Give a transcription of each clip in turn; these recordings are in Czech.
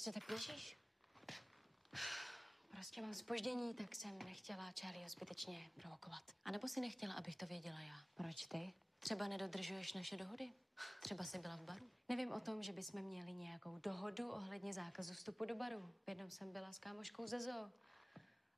Proč se tak píšíš? Prostě mám spoždění, tak jsem nechtěla Charlieho zbytečně provokovat. A nebo si nechtěla, abych to věděla já. Proč ty? Třeba nedodržuješ naše dohody? Třeba jsi byla v baru? Nevím o tom, že bychom měli nějakou dohodu ohledně zákazu vstupu do baru. V jednom jsem byla s kámoškou ze zoo.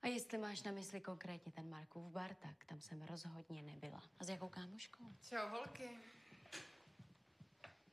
A jestli máš na mysli konkrétně ten Markův bar, tak tam jsem rozhodně nebyla. A s jakou kámoškou? Čau, holky.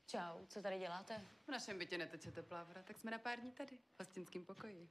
Čau, co tady děláte? V našem bytě neteče teplá voda, tak jsme na pár dní tady, v hostinském pokoji.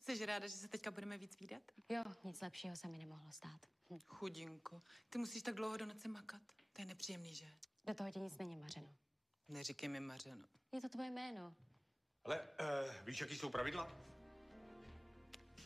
Jsi ráda, že se teďka budeme víc výdat? Jo, nic lepšího se mi nemohlo stát. Hm. Chudinko, ty musíš tak dlouho do noci makat. To je nepříjemný, že? Do toho ti nic není mařeno. Neříkej mi Mařeno. Je to tvoje jméno. Ale uh, víš, jaký jsou pravidla?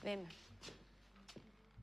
Vím.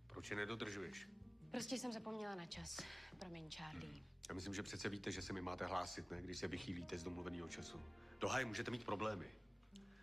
Proč je nedodržuješ? Prostě jsem zapomněla na čas. Promiň, Charlie. Já myslím, že přece víte, že se mi máte hlásit, ne? Když se vychýlíte z domluveného času. Do háje můžete mít problémy.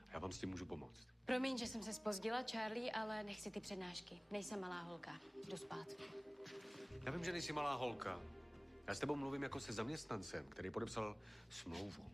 A já vám s tím můžu pomoct. Promiň, že jsem se spozdila, Charlie, ale nechci ty přednášky. Nejsem malá holka. Jdu spát. Já vím, že nejsi malá holka. Já s tebou mluvím jako se zaměstnancem, který podepsal smlouvu.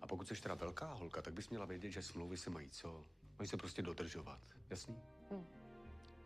A pokud jsi teda velká holka, tak bys měla vědět, že smlouvy se mají co? Mají se prostě dodržovat. Jasný?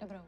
Dobrou.